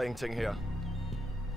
Der er ingenting her.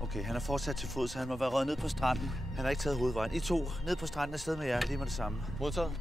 Okay, han er fortsat til fod, så han må være røget ned på stranden. Han har ikke taget hovedvejen. I to, ned på stranden afsted med jer, lige med det samme. Modtaget.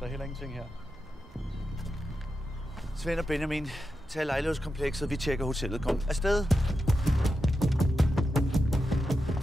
Der er heller ingenting her. Svend og Benjamin, tag lejlighedskomplekset, vi tjekker hotellet. Kom afsted.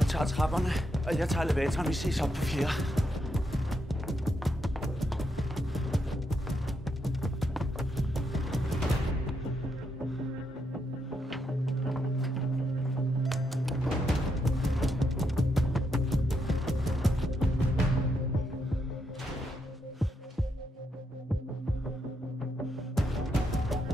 Du tager trapperne, og jeg tager elevatoren. Vi ses op på fjerde.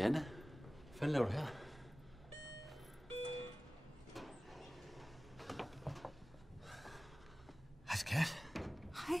Marianne, hvad fanden laver du her? Hej, skat. Hej.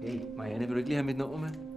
Hey, Marianne, vil du ikke lige have mit nummer med?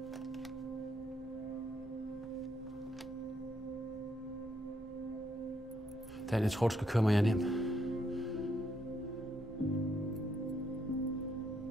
Dan, jeg tror, du skal køre mig hjem.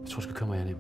Jeg tror, du skal køre mig hjem.